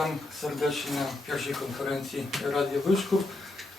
Witam serdecznie na pierwszej konferencji Radio Wyszków.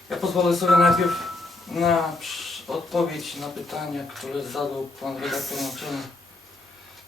Ja pozwolę sobie najpierw na odpowiedź na pytania, które zadał pan redaktor naczelny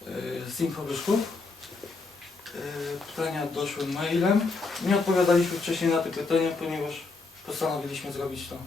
yy, z Info Wyszków. Yy, Pytania doszły mailem. Nie odpowiadaliśmy wcześniej na te pytania, ponieważ postanowiliśmy zrobić to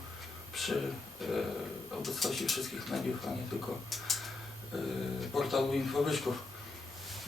przy yy, obecności wszystkich mediów, a nie tylko portalu Info Wyszków.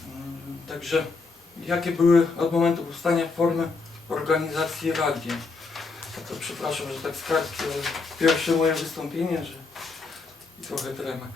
Mm, Także jakie były od momentu powstania formy organizacji radia? To przepraszam, że tak ale pierwsze moje wystąpienie, że i trochę tremę.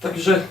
Także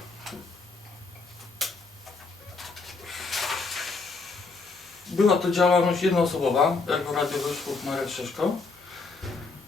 była to działalność jednoosobowa, jako Radio Wyszków Marek Szyszko,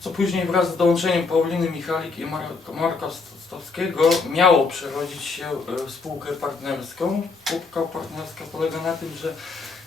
co później wraz z dołączeniem Pauliny Michalik i Marka, Marka Stowskiego miało przerodzić się e, w spółkę partnerską. Spółka partnerska polega na tym, że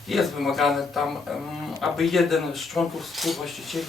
jest wymagane tam, aby jeden z członków współwłaścicieli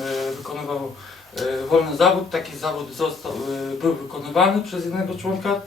e, wykonywał e, wolny zawód. Taki zawód został, był wykonywany przez jednego członka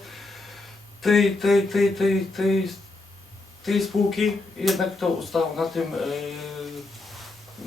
tej, tej, tej, tej, tej, tej spółki, jednak to ustało na tym,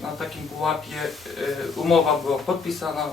na takim pułapie e, umowa była podpisana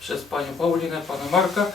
przez panią Paulinę, pana Marka.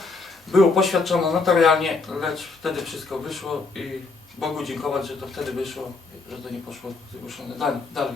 Było poświadczone notarialnie, lecz wtedy wszystko wyszło i Bogu dziękować, że to wtedy wyszło, że to nie poszło zgłoszone dalej.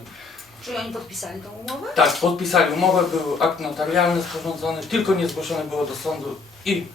Czy oni podpisali tą umowę? Tak, podpisali umowę, był akt notarialny sporządzony, tylko nie zgłoszone było do sądu i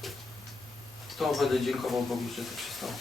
to będę dziękował Bogu, że tak się stało.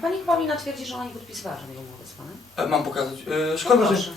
Pani Paulina twierdzi, że ona nie podpisywała żadnej umowy z panem. E, Mam pokazać. E, Szkoda, że Proszę.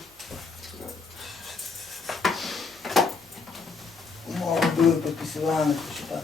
umowy były podpisywane, proszę Pana.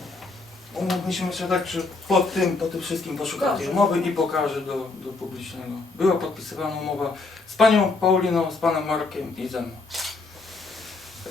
Umówiliśmy się tak, że po tym, po tym wszystkim poszukam tej Dobrze. umowy i pokażę do, do publicznego. Była podpisywana umowa z panią Pauliną, z panem Markiem i ze mną.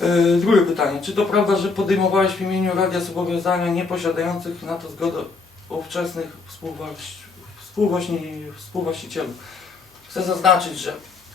E, drugie pytanie. Czy to prawda, że podejmowałeś w imieniu radia zobowiązania nieposiadających na to zgodę ówczesnych współwłaś- współwłaścicielów? Chcę zaznaczyć, że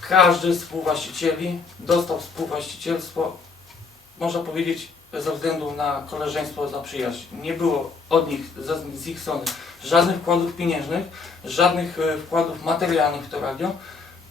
każdy z współwłaścicieli dostał współwłaścicielstwo, można powiedzieć, ze względu na koleżeństwo, za przyjaźń. Nie było od nich, z ich strony żadnych wkładów pieniężnych, żadnych e, wkładów materialnych w to radio.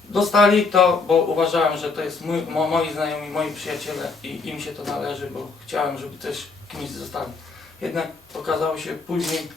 Dostali to, bo uważałem, że to jest mój, mo, moi znajomi, moi przyjaciele i im się to należy, bo chciałem, żeby też kimś zostali. Jednak okazało się później,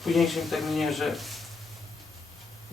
w późniejszym terminie, że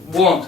błąd,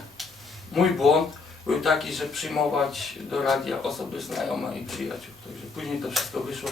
mój błąd był taki, że przyjmować do radia osoby znajome i przyjaciół. Także później to wszystko wyszło,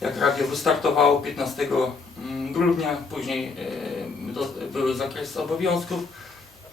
jak radio wystartowało 15 mm, grudnia, później e, były zakresy obowiązków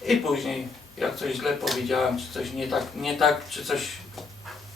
i później jak coś źle powiedziałem, czy coś nie tak, nie tak czy, coś,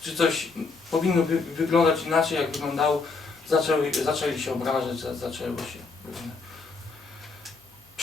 czy coś powinno wy, wyglądać inaczej, jak wyglądało, zaczęli, zaczęli się obrażać, za- zaczęło się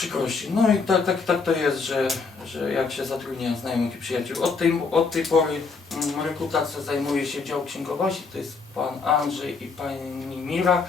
przykrości. No i tak, tak, tak to jest, że, że jak się zatrudnia znajomych i przyjaciół. Od tej, od tej pory mm, rekrutacją zajmuje się dział księgowości, to jest pan Andrzej i pani Mira.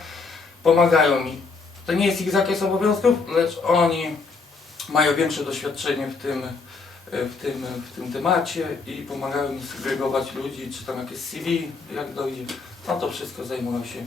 Pomagają mi. To nie jest ich zakres obowiązków, lecz oni mają większe doświadczenie w tym, w tym, w tym temacie i pomagają mi segregować ludzi, czy tam jakieś CV, jak dojdzie. No to wszystko zajmują się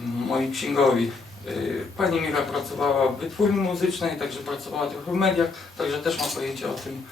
mm, moi księgowi. Y, Pani Mira pracowała w wytwórni muzycznej, także pracowała trochę w mediach, także też mam pojęcie o tym,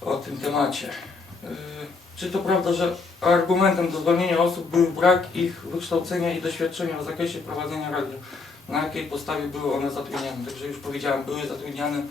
o tym temacie. Y, Czy to prawda, że argumentem do zwolnienia osób był brak ich wykształcenia i doświadczenia w zakresie prowadzenia radia? Na jakiej podstawie były one zatrudniane? Także już powiedziałem, były zatrudniane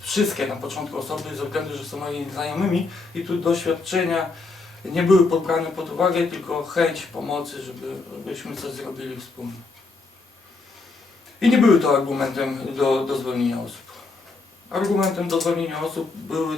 wszystkie na początku osoby ze względu, że są moimi znajomymi i tu doświadczenia nie były podbrane pod uwagę, tylko chęć pomocy, żeby, żebyśmy coś zrobili wspólnie. I nie były to argumentem do, do zwolnienia osób. Argumentem do zwolnienia osób były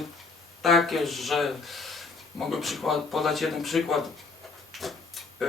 takie, że mogę przykład, podać jeden przykład. Yy,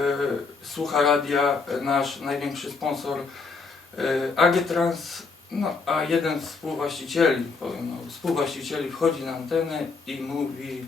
słucha radia nasz największy sponsor yy, Agetrans, no a jeden z współwłaścicieli, powiem, no, współwłaścicieli wchodzi na antenę i mówi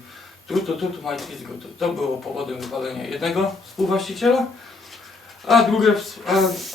tu, tu, tu, tu. To, to było powodem wywalenia jednego współwłaściciela, a drugie, a,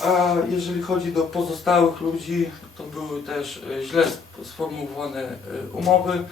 a jeżeli chodzi do pozostałych ludzi, to były też e, źle sformułowane e, umowy,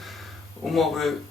umowy,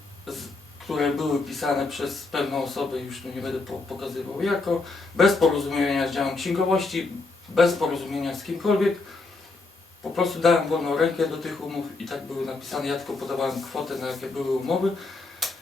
które były pisane przez pewną osobę, już tu nie będę po, pokazywał jako, bez porozumienia z działem księgowości, bez porozumienia z kimkolwiek, po prostu dałem wolną rękę do tych umów i tak były napisane. Ja tylko podawałem kwotę, na jakie były umowy.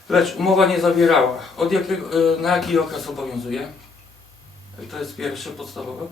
Lecz umowa nie zawierała, od jakiego, e, na jaki okres obowiązuje. To jest pierwsze, podstawowe.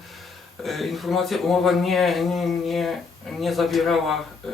E, Informacja, umowa nie, nie, nie, nie zawierała e,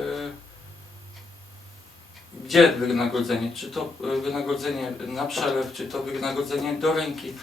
gdzie wynagrodzenie, czy to e, wynagrodzenie na przelew, czy to wynagrodzenie do ręki.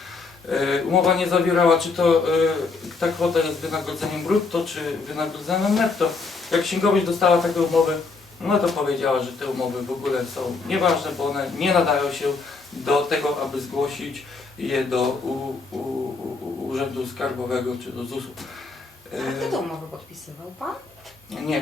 Umowa nie zawierała, czy to ta kwota jest wynagrodzeniem brutto, czy wynagrodzeniem netto. Jak księgowość dostała taką umowę, no to powiedziała, że te umowy w ogóle są nieważne, bo one nie nadają się do tego, aby zgłosić je do u, u, u, Urzędu Skarbowego czy do ZUS-u. A kto te umowy podpisywał? Pan? Nie,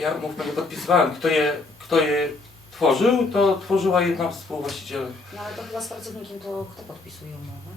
ja umów nie podpisywałem. Kto je, kto je tworzył, to tworzyła jedna współwłaściciel. No ale to chyba z pracownikiem to kto podpisuje umowę?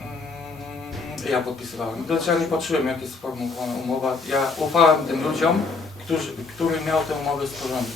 Mm, Ja podpisywałem. Dlaczego nie patrzyłem, jak jest sformułowana umowa? Ja ufałem tym ludziom, którzy, który miał tę umowę sporządzić.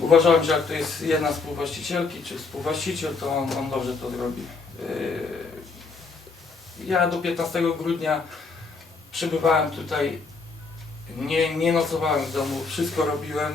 Uważałem, że jak to jest jedna współwłaścicielki czy współwłaściciel, to on, on dobrze to zrobi. Yy, Ja do 15 grudnia przybywałem tutaj, nie, nie nocowałem w domu, wszystko robiłem,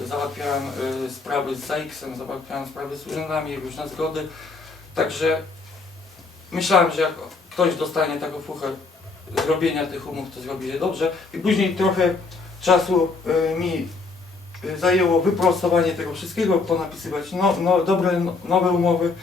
yy, załatwiałem yy, sprawy z ZAX-em, załatwiałem sprawy z urzędami, różne zgody. Także myślałem, że jak ktoś dostanie taką fuchę zrobienia tych umów, to zrobi je dobrze. I później trochę czasu mi zajęło wyprostowanie tego wszystkiego, ponapisywać no, no, dobre, no, nowe umowy.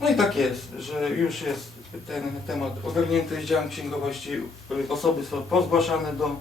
No i tak jest, że już jest ten temat ogarnięty z działem księgowości. Y, Osoby są pozgłaszane do,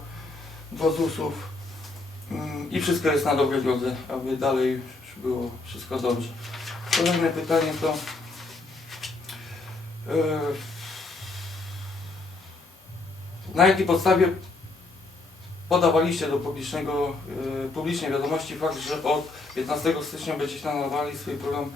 do ZUS-ów mm, i wszystko jest na dobrej drodze, aby dalej było wszystko dobrze. Kolejne pytanie to e, na jakiej podstawie podawaliście do publicznego, e, publicznej wiadomości fakt, że od 15 stycznia będziecie nadawali swój program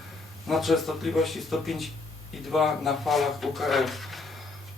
na częstotliwości 105,2 na falach UKF.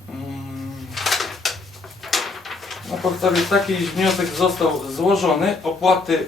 Mm. Na podstawie takiej iż wniosek został złożony, opłaty y,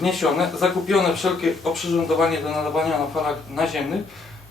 wniesione, zakupione wszelkie oprzyrządowanie do nadawania na falach naziemnych,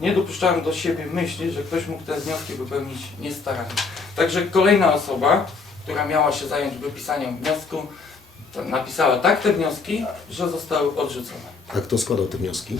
nie dopuszczałem do siebie myśli, że ktoś mógł te wnioski wypełnić niestarannie. Także kolejna osoba, która miała się zająć wypisaniem wniosku, napisała tak te wnioski, że zostały odrzucone. A kto składał te wnioski?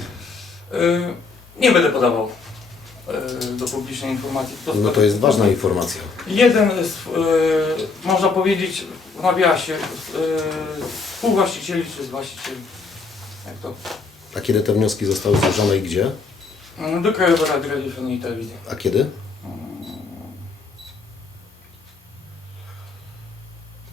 Yy, nie będę podawał yy, do publicznej informacji. kto No to składał. jest ważna informacja. Jeden z, yy, można powiedzieć, w nawiasie, yy, współwłaścicieli czy z właścicieli. Jak to? A kiedy te wnioski zostały złożone i gdzie? Mm, Do Krajowej Rady Radiofonii i Telewizji. A kiedy?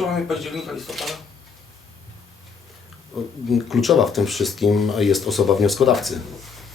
Przełomie października, listopada. Kluczowa w tym wszystkim jest osoba wnioskodawcy.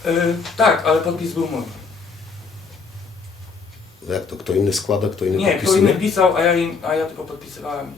Yy, tak, ale podpis był mój. Jak to? Kto inny składa, kto inny Nie, kto podpisuje? inny pisał, a ja, a ja tylko podpisywałem.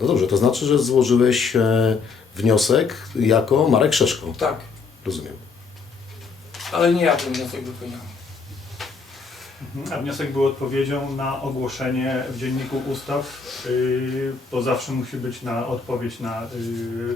No dobrze, to znaczy, że złożyłeś e, wniosek jako Marek Szeszko. Tak, Rozumiem. ale nie ja ten wniosek wypełniałem. Mhm. A wniosek był odpowiedzią na ogłoszenie w Dzienniku Ustaw, yy, bo zawsze musi być na odpowiedź na, yy,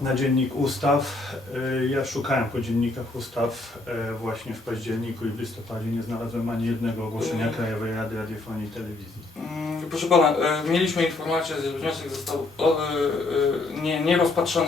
na Dziennik Ustaw. Yy, ja szukałem po Dziennikach Ustaw właśnie w październiku i w listopadzie. Nie znalazłem ani jednego ogłoszenia. Krajowej Rady Radiofonii i Telewizji. Mm, Proszę pana, mieliśmy informację, że wniosek został o, e, e, nie,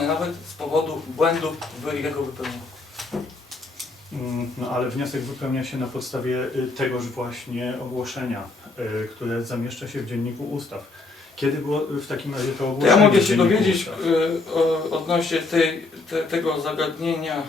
nawet z powodu błędów w jego wypełnieniu. Mm, No ale wniosek wypełnia się na podstawie y, tegoż właśnie ogłoszenia, y, które zamieszcza się w Dzienniku Ustaw. Kiedy było y, w takim razie to ogłoszenie? ja mogę się dowiedzieć odnośnie tej, te, tego zagadnienia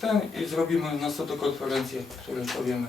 ten i zrobimy następną konferencję, w której powiemy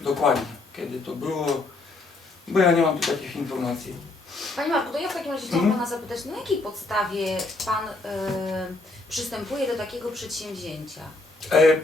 dokładnie, kiedy to było, bo ja nie mam tu takich informacji. Panie Marku, to ja w takim razie chciałam Mhm. Pana zapytać, na jakiej podstawie Pan y, przystępuje do takiego przedsięwzięcia? E,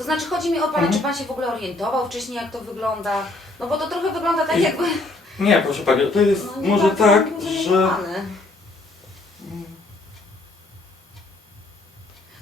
To znaczy chodzi mi o Pana, Mhm. czy Pan się w ogóle orientował wcześniej, jak to wygląda? No bo to trochę wygląda tak jakby... nie, proszę pani, to jest No, nie może bardzo tak, że... zorientowany.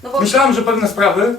No bo Myślałem, że pewne sprawy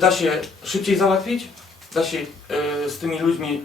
da się szybciej załatwić, da się e, z tymi ludźmi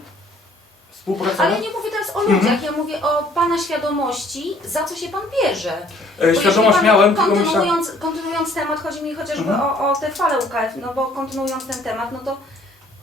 współpracować. Ja nie mówię teraz o ludziach, Mhm. ja mówię o Pana świadomości, za co się Pan bierze. E, Bo jeżeli Świadomość pan, miałem, tylko kontynuując, kontynuując temat, chodzi mi chociażby Mhm. o, o te fale UKF, no bo kontynuując ten temat, no to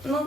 no,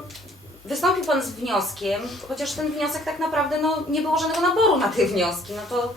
wystąpił Pan z wnioskiem, chociaż ten wniosek tak naprawdę, no, nie było żadnego naboru na te wnioski, no to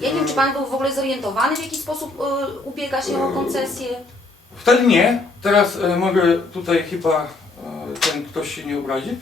ja nie wiem, czy Pan był w ogóle zorientowany, w jaki sposób y, ubiega się o koncesję? Wtedy nie, teraz e, mogę tutaj chyba, e, ten ktoś się nie obrazi.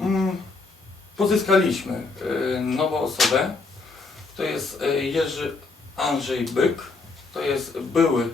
Mm, pozyskaliśmy e, nową osobę, to jest e, Jerzy Andrzej Byk, to jest były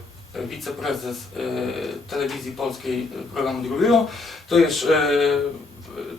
wiceprezes e, telewizji polskiej programu drugiego, to jest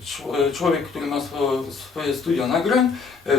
cz- człowiek, który ma swoje, studio nagrań,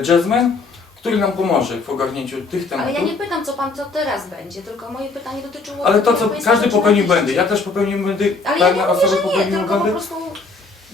jazzman, który nam pomoże w ogarnięciu tych Ale tematów. ja nie pytam, co Pan co teraz będzie, tylko moje pytanie dotyczyło... Ale to, co każdy popełnił błędy. Ja też popełnił błędy, Ale ja nie pewne mówię, że nie, tylko po błędy. prostu...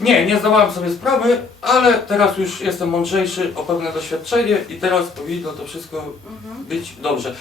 Nie, nie zdawałem sobie sprawy, ale teraz już jestem mądrzejszy o pewne doświadczenie i teraz powinno to wszystko Mhm. być dobrze.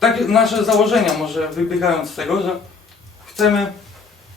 Takie nasze założenia, może wybiegając z tego, że chcemy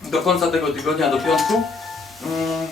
do końca tego tygodnia, do piątku, mm,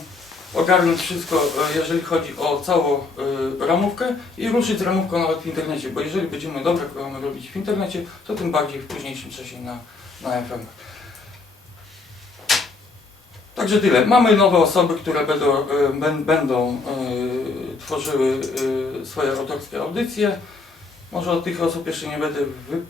ogarnąć wszystko, e, jeżeli chodzi o całą e, ramówkę i ruszyć z ramówką nawet w internecie, bo jeżeli będziemy dobre programy robić w internecie, to tym bardziej w późniejszym czasie na, na FM. Także tyle. Mamy nowe osoby, które będą, e, bę- będą e, tworzyły e, swoje autorskie audycje. Może od tych osób jeszcze nie będę wy,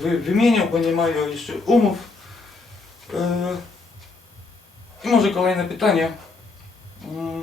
wy, wymieniał, bo nie mają jeszcze umów. I może kolejne pytanie. Mm.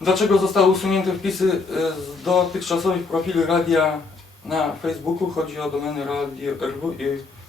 Dlaczego zostały usunięte wpisy z dotychczasowych profili radia na Facebooku? Chodzi o domeny Radio RW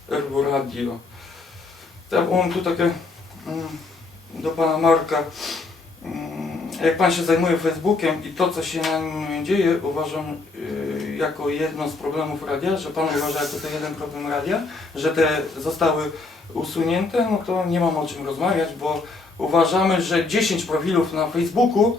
RW Radio. To ja mam tu takie mm, do pana Marka. Mm, Jak pan się zajmuje Facebookiem i to, co się na nim dzieje, uważam y, jako jedno z problemów radia, że pan uważa jako to jeden problem radia, że te zostały usunięte, no to nie mam o czym rozmawiać, bo uważamy, że 10 profilów na Facebooku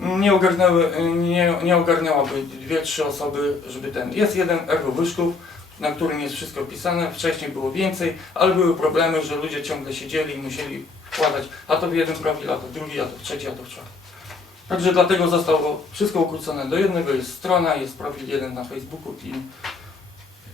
nie ogarnęły, nie, nie dwie, trzy osoby, żeby ten. Jest jeden Ergo Wyszków, na którym jest wszystko opisane, wcześniej było więcej, ale były problemy, że ludzie ciągle siedzieli i musieli wkładać, a to w jeden profil, a to w drugi, a to w trzeci, a to w czwarty. Także dlatego zostało wszystko ukrócone do jednego, jest strona, jest profil jeden na Facebooku i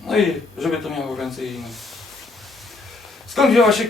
no i żeby to miało ręce i nogi. Skąd wzięła się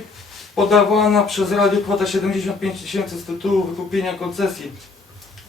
podawana przez radio kwota 75 tysięcy z tytułu wykupienia koncesji?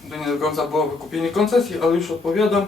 To nie do końca było wykupienie koncesji, ale już odpowiadam.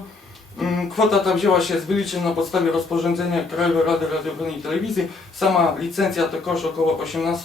Mm, Kwota ta wzięła się z wyliczeń na podstawie rozporządzenia Krajowej Rady Radiofonii i Telewizji. Sama licencja to koszt około 18-20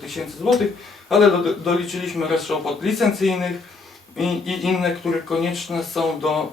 tysięcy złotych, ale do, doliczyliśmy resztę opłat licencyjnych i, i inne, które konieczne są do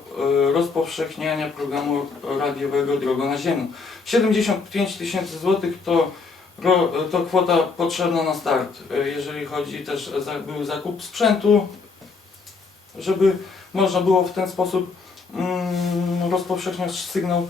e, rozpowszechniania programu radiowego drogą naziemną. 75 tysięcy złotych to, to kwota potrzebna na start, e, jeżeli chodzi też za, był zakup sprzętu, żeby można było w ten sposób mm, rozpowszechniać sygnał.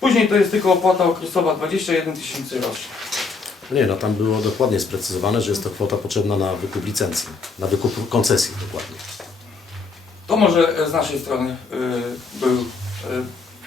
Później to jest tylko opłata okresowa 21 tysięcy rocznie. Nie, no tam było dokładnie sprecyzowane, że jest to kwota potrzebna na wykup licencji, na wykup koncesji dokładnie. To może e, z naszej strony y, były y,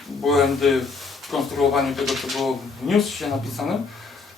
błędy w konstruowaniu tego, co było w newsie napisane,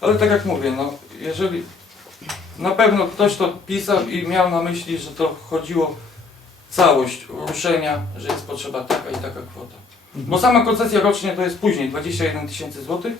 ale tak jak mówię, no, jeżeli na pewno ktoś to pisał i miał na myśli, że to chodziło całość ruszenia, że jest potrzeba taka i taka kwota. Bo sama koncesja rocznie to jest później 21 tysięcy złotych,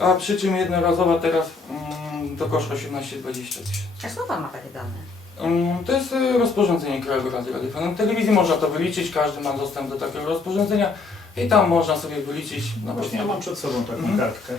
a przy czym jednorazowa teraz mm, to koszt 18-20 tysięcy. A skąd Pan ma takie dane? Mm, To jest e, rozporządzenie Krajowej Rady Radiofonii i Telewizji. Można to wyliczyć, każdy ma dostęp do takiego rozporządzenia i tam można sobie wyliczyć No na właśnie, ja mam przed sobą taką Mhm. kartkę.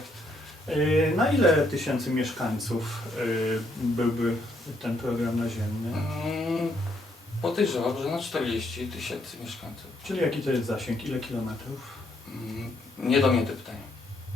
Yy, Na ile tysięcy mieszkańców yy, byłby ten program naziemny? Mm, Podejrzewam, że na 40 tysięcy mieszkańców. Czyli jaki to jest zasięg? Ile kilometrów? Mm, Nie do mnie te pytania.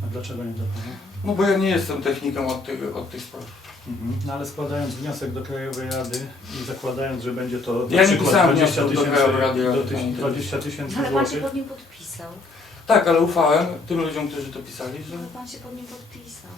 A dlaczego nie do Pana? No bo ja nie jestem technikiem od tych, od tych spraw. Mhm. No ale składając wniosek do Krajowej Rady i zakładając, że będzie to na Ja nie przykład pisałem 20 wniosku do tysięcy Krajowej Rady do Radiofonii tyś- i 20 tysięcy Ale Pan się złotych. pod nim podpisał. Tak, ale ufałem tym ludziom, którzy to pisali, że... Ale Pan się pod nim podpisał.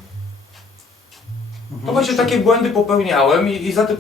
No właśnie takie błędy popełniałem i, i za te,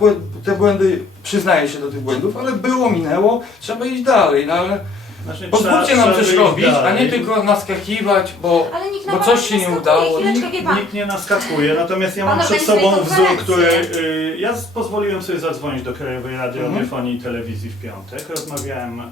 te błędy przyznaję się do tych błędów, ale było, minęło, trzeba iść dalej, no ale Znaczy, pozwólcie trzeba- nam trzeba coś iść robić, a dalej. nie tylko naskakiwać, bo Ale nikt na Bo Pana coś się nie naskakuje. udało. Chwileczkę, wie Pan. Nikt nie naskakuje, natomiast ja Pan mam przed organizuje sobą wzór, który... y, ja z- pozwoliłem sobie zadzwonić do Krajowej Rady Mhm. Radiofonii i Telewizji w piątek. Rozmawiałem y,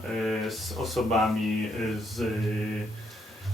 z osobami y, z y,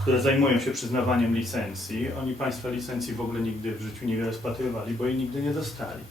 które zajmują się przyznawaniem licencji. Oni Państwa licencji w ogóle nigdy w życiu nie rozpatrywali, bo jej nigdy nie dostali.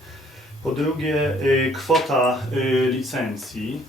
Po drugie, y, kwota y, licencji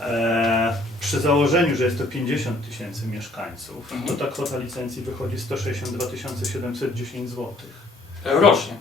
e, przy założeniu, że jest to 50 tysięcy mieszkańców, Mhm. to ta kwota licencji wychodzi 162 710 zł. Rocznie.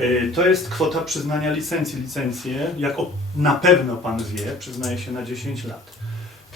Y, To jest kwota przyznania licencji. Licencję, jak na pewno Pan wie, przyznaje się na 10 lat.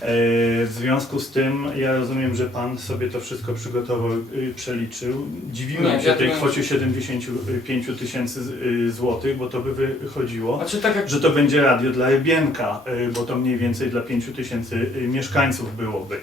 Y, W związku z tym ja rozumiem, że Pan sobie to wszystko przygotował, y, przeliczył. Dziwiłem Nie, się ja tej kwocie 75 tysięcy y, złotych, bo to by wychodziło, Znaczy tak jak że to będzie radio dla Rybienka, y, bo to mniej więcej dla 5 tysięcy y, mieszkańców byłoby.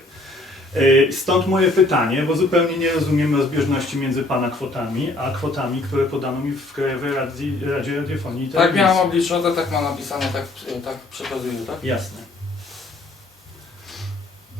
Y, Stąd moje pytanie, bo zupełnie nie rozumiem rozbieżności między Pana kwotami, a kwotami, które podano mi w Krajowej Radzi, Radzie Radiofonii i tak Telewizji. miałem obliczone, tak ma napisane, tak, tak przekazuję, tak? Jasne.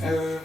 E,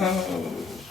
e,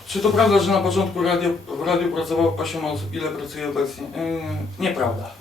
Czy to prawda, że na początku radio, w radiu pracowało 8 osób? Ile pracuje obecnie? E, Nieprawda.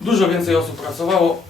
Dużo więcej osób pracowało.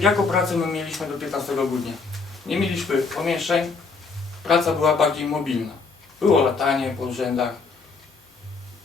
Jako pracę my mieliśmy do 15 grudnia. Nie mieliśmy pomieszczeń. Praca była bardziej mobilna. Było latanie po urzędach.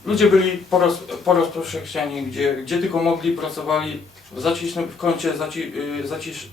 Ludzie byli poroz, porozpowszechniani, gdzie, gdzie tylko mogli, pracowali w zacisznym, w kącie zaci, y, zacisz,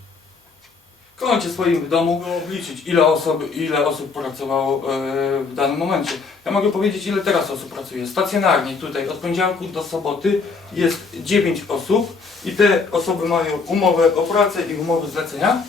w kącie swoim w domu obliczyć, ile osób, ile osób pracowało e, w danym momencie. Ja mogę powiedzieć, ile teraz osób pracuje. Stacjonarnie tutaj od poniedziałku do soboty jest 9 osób i te osoby mają umowę o pracę i umowę zlecenia.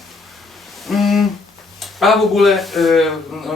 Mm, a w ogóle e,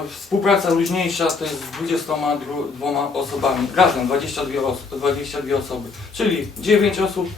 współpraca luźniejsza to jest z 22 osobami, razem 22, os 22 osoby, czyli 9 osób,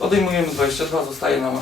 odejmujemy 22, zostaje nam e,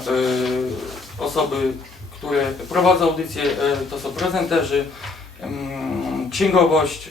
osoby, które prowadzą audycję, e, to są prezenterzy, księgowość,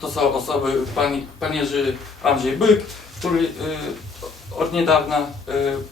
to są osoby, pani, pan Jerzy Andrzej Byk, który e, od niedawna e,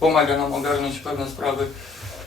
pomaga nam ogarnąć pewne sprawy.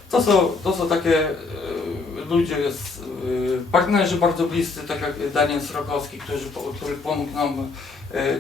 To są, to są takie e, ludzie, partnerzy bardzo bliscy, tak jak Daniel Srokowski, który, który pomógł nam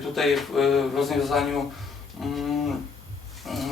tutaj w, rozwiązaniu mm,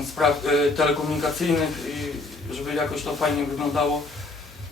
spraw e, telekomunikacyjnych i żeby jakoś to fajnie wyglądało.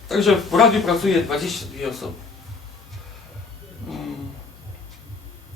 Także w radiu pracuje 22 osoby. Mm.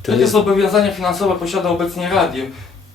Jakie jest, zobowiązania finansowe posiada obecnie radio?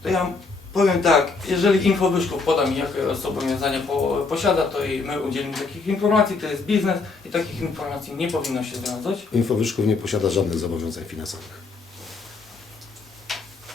To ja powiem tak, jeżeli Infowyszków poda mi jakie zobowiązania po, posiada, to i my udzielimy takich informacji, to jest biznes i takich informacji nie powinno się zdradzać. Infowyszków nie posiada żadnych zobowiązań finansowych.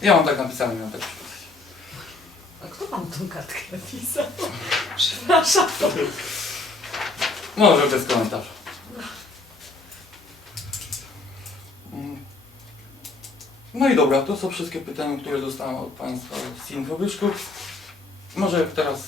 Ja mam tak napisane, miałem tak. A kto Panu tą kartkę napisał? Przepraszam. Może bez komentarza. No i dobra, to są wszystkie pytania, które dostałem od Państwa z Infowyszków. Może teraz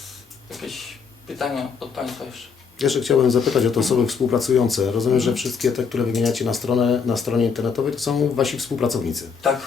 jakieś pytania od Państwa jeszcze. Jeszcze chciałem zapytać o te osoby współpracujące. Rozumiem, że wszystkie te, które wymieniacie na, stronę, na stronie internetowej, to są Wasi współpracownicy. Tak.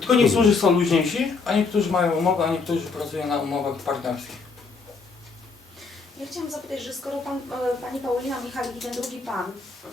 Tylko niektórzy są luźniejsi, a niektórzy mają umowę, a niektórzy pracują na umowach partnerskich. Ja chciałam zapytać, że skoro pan, e, Pani Paulina Michalik i ten drugi Pan,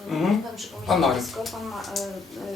e, Mhm. pan przypomniał Pan Marek. skoro pan ma, e,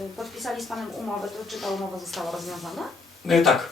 e, podpisali z Panem umowę, to czy ta umowa została rozwiązana? No i tak,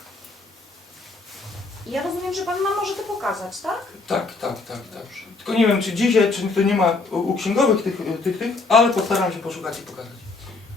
I Ja rozumiem, że Pan ma może to pokazać, tak? tak, tak, tak, tak. Tylko nie wiem, czy dzisiaj, czy to nie ma u, u księgowych tych, tych, tych, ale postaram się poszukać i pokazać.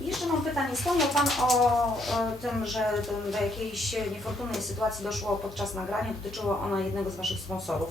I jeszcze mam pytanie. Wspomniał Pan o, tym, że do- jakiejś niefortunnej sytuacji doszło podczas nagrania. Dotyczyło ona jednego z Waszych sponsorów.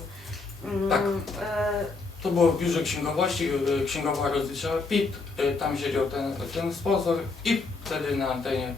Mm, Tak. e, To było w biurze księgowości, y, księgowa rozliczała PIT, y, tam siedział ten, ten sponsor i wtedy na antenie,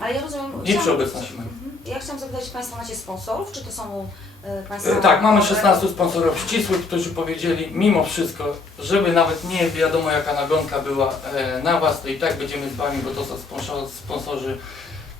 ale ja rozumiem... nie przy obecności. Mhm. Ja chciałam zapytać, czy Państwo macie sponsorów, czy to są e, Państwo... Y, Tak, mamy 16 sponsorów ścisłych, którzy powiedzieli mimo wszystko, żeby nawet nie wiadomo jaka nagonka była e, na Was, to i tak będziemy z Wami, bo to są sponsor- sponsorzy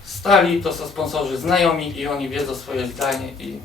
stali, to są sponsorzy znajomi i oni wiedzą swoje zdanie i...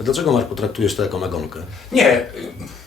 A dlaczego, Marku, traktujesz to jako nagonkę? Nie, y,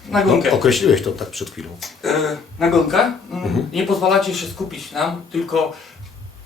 nagonkę. No, określiłeś to tak przed chwilą. e, nagonka. Mm, Mhm. Nie pozwalacie się skupić nam, tylko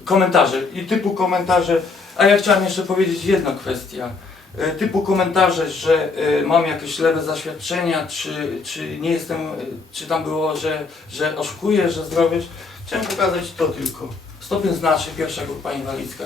komentarze. I typu komentarze. A ja chciałem jeszcze powiedzieć jedną kwestię. E, Typu komentarze, że e, mam jakieś lewe zaświadczenia, czy, czy nie jestem, e, czy tam było, że, że oszukuję, że zdrowiesz. Chciałem pokazać to tylko. Stopień znaczy pierwsza grupa inwalidzka.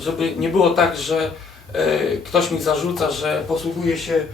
Żeby nie było tak, że ktoś mi zarzuca, że posługuje się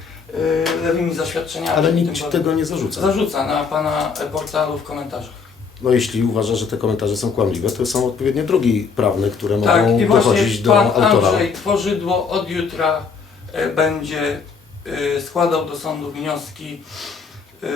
lewymi zaświadczeniami. Ale i nikt ci tego nie zarzuca. Zarzuca na pana portalu w komentarzach. No jeśli uważa, że te komentarze są kłamliwe, to są odpowiednie drogi prawne, które Tak, mogą i właśnie dochodzić do pan autora. Andrzej Tworzydło od jutra będzie e, składał do sądu wnioski e,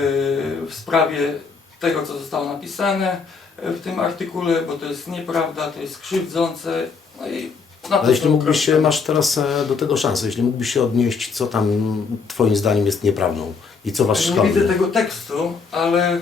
w sprawie tego, co zostało napisane w tym artykule, bo to jest nieprawda, to jest krzywdzące. No i na Ale jeśli mógłbyś się, masz teraz e, do tego szansę, jeśli mógłbyś się odnieść, co tam twoim zdaniem jest nieprawdą i co was Nie szkodzi. widzę tego tekstu, ale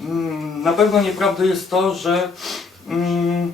mm, na pewno nieprawdą jest to, że mm,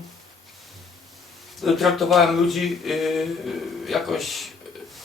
traktowałem ludzi y, jakoś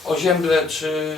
ozięble, czy,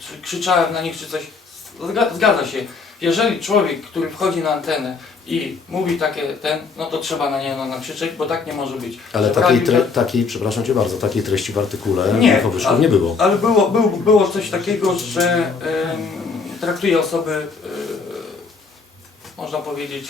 czy krzyczałem na nich, czy coś. Zga- Zgadza się. Jeżeli człowiek, który wchodzi na antenę i mówi takie ten, no to trzeba na niego nakrzyczeć, bo tak nie może być. Ale takiej, tre, tak- takiej, przepraszam Cię bardzo, takiej treści w artykule Nie, infowyszków ale- nie było. Ale było, było, było coś takiego, że em, traktuje osoby, e, można powiedzieć,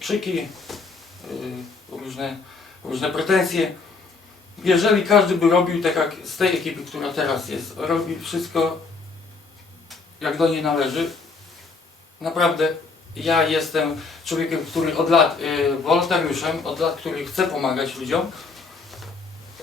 krzyki, e, różne, różne pretensje. Jeżeli każdy by robił tak jak z tej ekipy, która teraz jest, robi wszystko jak do niej należy, naprawdę ja jestem człowiekiem, który od lat, e, wolontariuszem, od lat, który chce pomagać ludziom.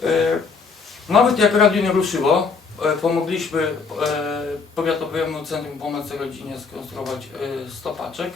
E, nawet jak radio nie ruszyło, e, pomogliśmy e, Powiatowemu Centrum Pomocy Rodzinie skonstruować e, stopaczek.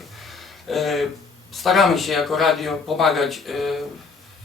Staramy się jako radio pomagać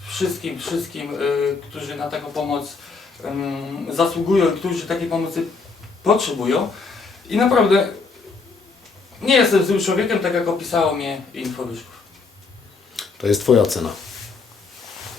wszystkim, wszystkim, e, którzy na taką pomoc zasługują i którzy takiej pomocy potrzebują. I naprawdę nie jestem złym człowiekiem, tak jak opisało mnie Infowyszków. To jest Twoja ocena.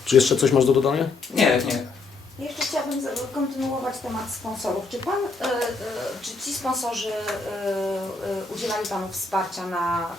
Czy jeszcze coś masz do dodania? Nie, nie. Jeszcze chciałabym kontynuować temat sponsorów. Czy pan, e, e, czy ci sponsorzy e, udzielali panu wsparcia na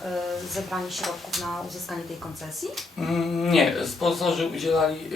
zebranie środków na uzyskanie tej koncesji? Mm, Nie, sponsorzy udzielali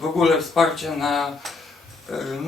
w ogóle wsparcia na,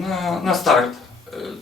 na, na start,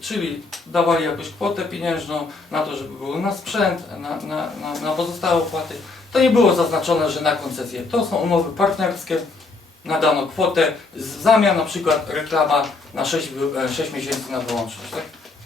czyli dawali jakąś kwotę pieniężną na to, żeby było na sprzęt, na, na, na, na pozostałe opłaty. To nie było zaznaczone, że na koncesję. To są umowy partnerskie na daną kwotę, w zamian na przykład reklama na 6, 6 miesięcy na wyłączność. Tak?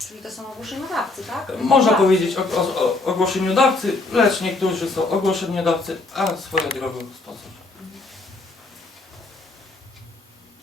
Czyli to są ogłoszeniodawcy, tak? Można Tak. powiedzieć o, o, o ogłoszeniodawcy, lecz niektórzy są ogłoszeniodawcy, a swoją drogą sponsorzy.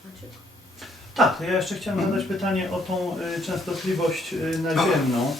Znaczy, Tak, to ja jeszcze chciałem zadać pytanie o tą y, częstotliwość y, naziemną.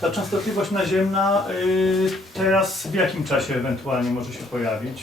Ta częstotliwość naziemna y, teraz w jakim czasie ewentualnie może się pojawić?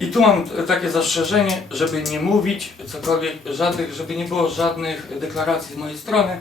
I tu mam takie zastrzeżenie, żeby nie mówić cokolwiek, żadnych, żeby nie było żadnych deklaracji z mojej strony.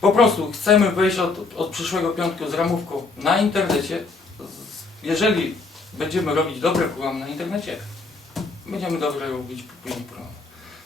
Po prostu chcemy wejść od, od przyszłego piątku z ramówką na internecie. Jeżeli będziemy robić dobre programy na internecie, będziemy dobre robić później programy.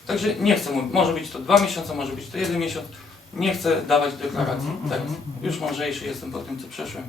Także nie chcę mówić, może być to dwa miesiące, może być to jeden miesiąc. Nie chcę dawać deklaracji mhm. Już mądrzejszy jestem po tym, co przeszłem.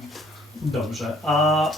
Dobrze, a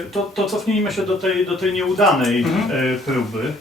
y, to, to cofnijmy się do tej, do tej nieudanej Mhm. y, próby.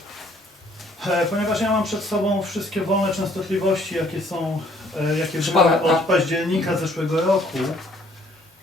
E, ponieważ ja mam przed sobą wszystkie wolne częstotliwości, jakie są, e, jakie były od października zeszłego roku.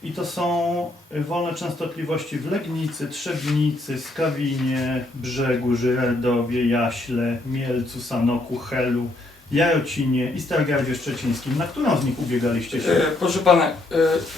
I to są y, wolne częstotliwości w Legnicy, Trzebnicy, Skawinie, Brzegu, Żyrardowie, Jaśle, Mielcu, Sanoku, Helu, Jarocinie i Stargardzie Szczecińskim. Na którą z nich ubiegaliście się? E, Proszę pana, e,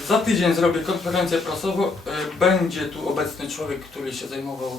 za tydzień zrobię konferencję prasową. E, Będzie tu obecny człowiek, który się zajmował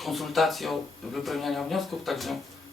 e, konsultacją wypełniania wniosków, także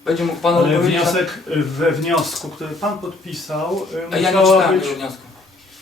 będzie mógł pan Ale odpowiedzieć. wniosek y, we wniosku, który pan podpisał, y, A ja nie musiała czytałem być... tego wniosku.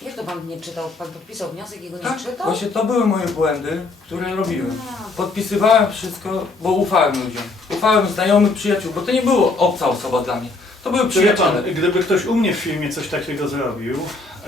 Jak to pan nie czytał? Pan podpisał wniosek i go nie Tak, czytał? właśnie to były moje błędy, które robiłem. A, Podpisywałem wszystko, bo ufałem ludziom. Ufałem znajomych, przyjaciół, bo to nie było obca osoba dla mnie. To były Wie pan, przyjaciele. gdyby ktoś u mnie w firmie coś takiego zrobił,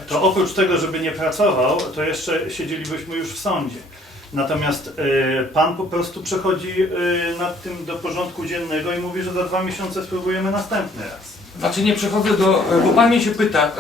to oprócz tego, żeby nie pracował, to jeszcze siedzielibyśmy już w sądzie. Natomiast y, pan po prostu przechodzi y, nad tym do porządku dziennego i mówi, że za dwa miesiące spróbujemy następny raz. Znaczy nie przechodzę do, bo pan mnie się pyta, e,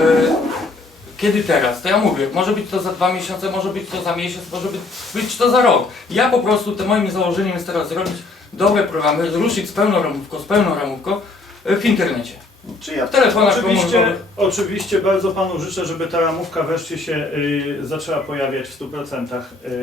kiedy teraz? To ja mówię, może być to za dwa miesiące, może być to za miesiąc, może być, być to za rok. Ja po prostu, te moim założeniem jest teraz zrobić dobre programy, ruszyć z pełną ramówką, z pełną ramówką e, w internecie. Czy ja W telefonach oczywiście, oczywiście bardzo panu życzę, żeby ta ramówka wreszcie się y, zaczęła pojawiać w 100%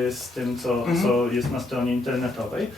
y, z tym, co, Mhm. co jest na stronie internetowej.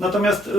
Natomiast y,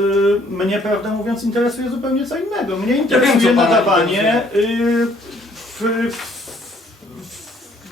mnie, prawdę mówiąc, interesuje zupełnie co innego. Mnie wiem, interesuje co pana nadawanie y, w, w,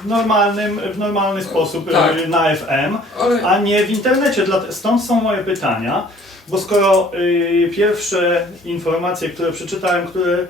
normalnym, w normalny sposób Tak. y, na FM, Ale a nie w internecie. Stąd są moje pytania, bo skoro y, pierwsze informacje, które przeczytałem, które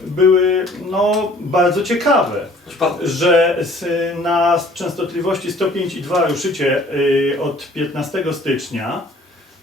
były no, bardzo ciekawe, że na częstotliwości 105,2 ruszycie y, od 15 stycznia.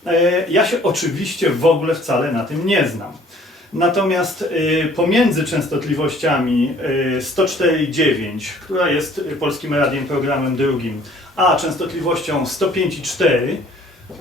Y, ja się oczywiście w ogóle wcale na tym nie znam. Natomiast y, pomiędzy częstotliwościami y, 104,9, która jest y, Polskim Radiem programem drugim, a częstotliwością 105,4,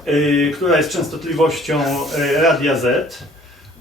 y, która jest częstotliwością y, Radia Z,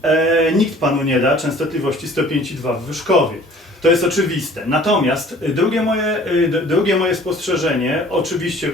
e, nikt panu nie da częstotliwości 105,2 w Wyszkowie. To jest oczywiste. Natomiast y, drugie moje, y, drugie moje spostrzeżenie, oczywiście,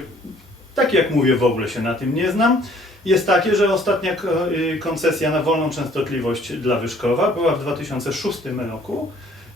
tak jak mówię, w ogóle się na tym nie znam, jest takie, że ostatnia y, koncesja na wolną częstotliwość dla Wyszkowa była w 2006 roku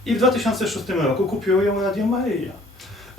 i w 2006 roku kupiło ją Radio Maryja.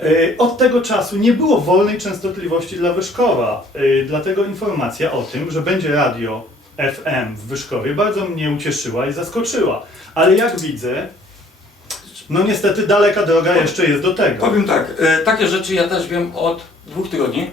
Y, Od tego czasu nie było wolnej częstotliwości dla Wyszkowa, y, dlatego informacja o tym, że będzie radio FM w Wyszkowie bardzo mnie ucieszyła i zaskoczyła. Ale jak widzę, no niestety daleka droga jeszcze jest do tego. powiem tak, takie rzeczy ja też wiem od dwóch tygodni,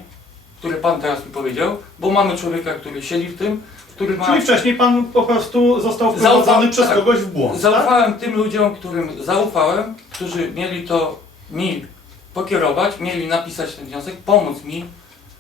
które pan teraz mi powiedział, bo mamy człowieka, który siedzi w tym, który ma... Czyli wcześniej pan po prostu został wprowadzony Zaufał- przez tak. kogoś w błąd, tak? Zaufałem tym ludziom, którym zaufałem, którzy mieli to mi pokierować, mieli napisać ten wniosek, pomóc mi.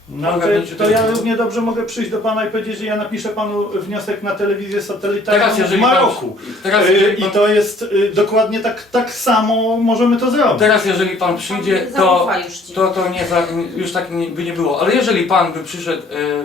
No to, ja równie dobrze mogę przyjść do pana i powiedzieć, że ja napiszę panu wniosek na telewizję satelitarną Teraz w jeżeli pan, Maroku. teraz, Y, jeżeli I pan, to jest y, dokładnie tak, tak samo możemy to zrobić. teraz jeżeli pan przyjdzie, to, zaufa już ci. to, to nie, za- już tak nie, by nie było. Ale jeżeli pan by przyszedł e,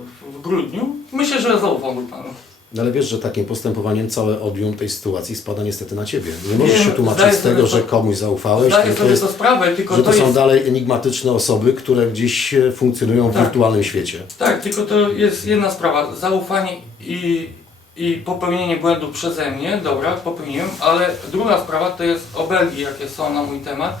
w grudniu, myślę, że zaufałbym panu. No ale wiesz, że takim postępowaniem całe odium tej sytuacji spada niestety na ciebie. Nie możesz się tłumaczyć zdaję z tego, sobie że to- komuś zaufałeś, Zdaję sobie jest, to sprawę, tylko że to to są jest... dalej enigmatyczne osoby, które gdzieś funkcjonują w Tak. wirtualnym świecie. Tak, tylko to jest jedna sprawa. Zaufanie i, i popełnienie błędu przeze mnie, dobra, popełniłem, ale druga sprawa to jest obelgi, jakie są na mój temat.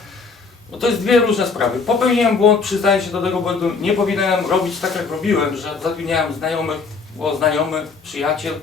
Bo to jest dwie różne sprawy. Popełniłem błąd, przyznaję się do tego błędu. Nie powinienem robić tak, jak robiłem, że zatrudniałem znajomych, bo znajomy, przyjaciel.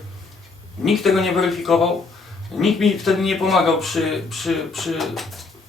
Nikt tego nie weryfikował. Nikt mi wtedy nie pomagał przy, przy, przy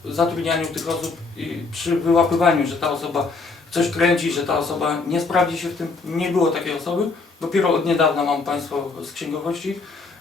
zatrudnianiu tych osób i przy wyłapywaniu, że ta osoba coś kręci, że ta osoba nie sprawdzi się w tym. Nie było takiej osoby. Dopiero od niedawna mam Państwo z księgowości,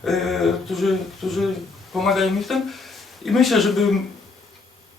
yy, którzy, którzy pomagają mi w tym. I myślę, żebym.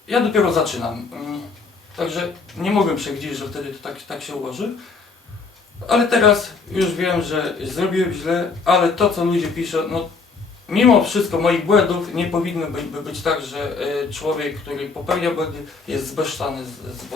Ja dopiero zaczynam. Mm, Także nie mogłem przewidzieć, że wtedy to tak, tak się ułoży. Ale teraz już wiem, że zrobiłem źle, ale to co ludzie piszą, no mimo wszystko moich błędów nie powinno być, by być tak, że e, człowiek, który popełnia błędy jest zbesztany z, z.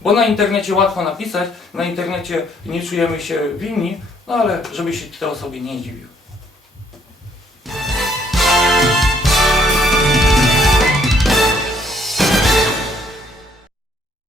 Bo na internecie łatwo napisać, na internecie nie czujemy się winni, no ale żeby się te osoby nie dziwiły.